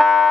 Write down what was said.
Bye.